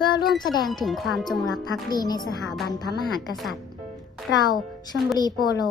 พื่อร่วมแสดงถึงความจงรักภักดีในสถาบันพระมหากษัตริย์ เราชลบุรีโปโล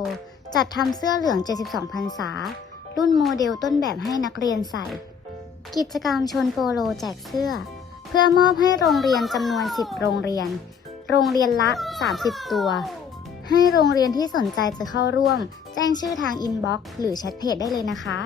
จัดทำเสื้อเหลือง 72พรรษา รุ่นโมเดลต้นแบบให้นักเรียนใส่ กิจกรรมชนโปโลแจกเสื้อ เพื่อมอบให้โรงเรียนจำนวน 10 โรงเรียน โรงเรียนละ 30 ตัว ให้โรงเรียนที่สนใจจะเข้าร่วม แจ้งชื่อทางอินบ็อกซ์หรือแชทเพจได้เลยนะคะ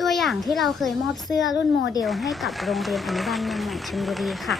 ตัวอย่างที่เราเคยมอบเสื้อรุ่นโมเดลให้กับโรงเรียนอนุบาลเมืองใหม่ชลบุรีค่ะ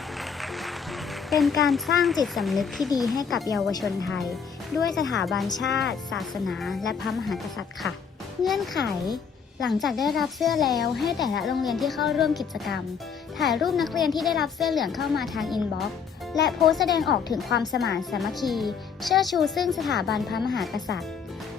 เป็นการสร้างจิตสำนึกที่ดีให้กับเยาวชนไทย ด้วยสถาบันชาติ ศาสนา และพระมหากษัตริย์ค่ะ เงื่อนไข หลังจากได้รับเสื้อแล้วให้แต่ละโรงเรียนที่เข้าร่วมกิจกรรม ถ่ายรูปนักเรียนที่ได้รับเสื้อเหลืองเข้ามาทางอินบ็อกซ์และโพสต์แสดงออกถึงความสมานสามัคคี เชื่อชูซึ่งสถาบันพระมหากษัตริย์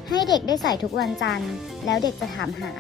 ให้เด็กได้ใส่ทุกวันจันทร์ แล้วเด็กจะถามหา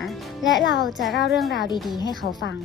และเราจะเล่าเรื่องราวดีๆ ให้เขาฟัง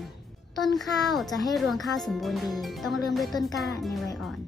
ต้นข้าวจะให้รวงข้าวสมบูรณ์ดี ต้องเริ่มด้วยต้นกล้าในวัยอ่อน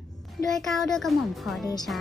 ด้วยก้าวด้วยกระหม่อมขอเดชะ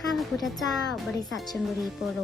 ข้าพระพุทธเจ้า บริษัทชลบุรีโปโล